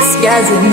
ਸਕੈਜ਼ਮ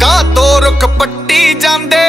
ਕਾ ਤੋ ਰੁਕ ਪੱਟੀ ਜਾਂਦੇ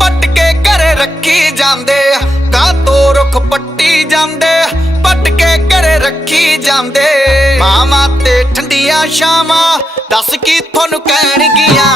ਪੱਟ ਕੇ ਘਰੇ ਰੱਖੀ ਜਾਂਦੇ। ਕਾ ਤੋ ਰੁਕ ਪੱਟੀ ਜਾਂਦੇ ਪੱਟ ਕੇ ਘਰੇ ਰੱਖੀ ਜਾਂਦੇ। ਮਾਮਾ ਤੇ ਠੰਡੀਆਂ ਸ਼ਾਮਾਂ ਦੱਸ ਕੀ ਤੁਹਾਨੂੰ ਕਹਿਣਗੀਆਂ?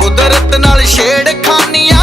ਕੁਦਰਤ ਨਾਲ ਛੇੜਖਾਨੀਆਂ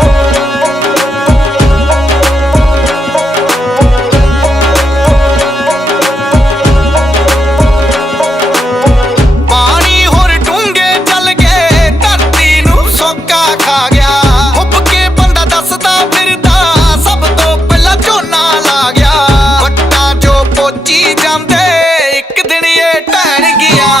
গিয়া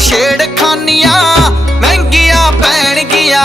ਛੇੜ ਖਾਨੀਆਂ ਮਹਿੰਗੀਆਂ ਪੈਣਗੀਆਂ।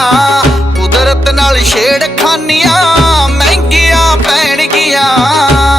ਕੁਦਰਤ ਨਾਲ ਛੇੜ ਖਾਨੀਆਂ ਮਹਿੰਗੀਆਂ ਪੈਣਗੀਆਂ।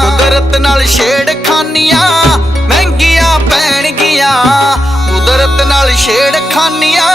ਕੁਦਰਤ ਨਾਲ ਛੇੜ ਖਾਨੀਆਂ ਮਹਿੰਗੀਆਂ ਪੈਣਗੀਆਂ। ਕੁਦਰਤ ਨਾਲ ਛੇੜ ਖਾਨੀਆਂ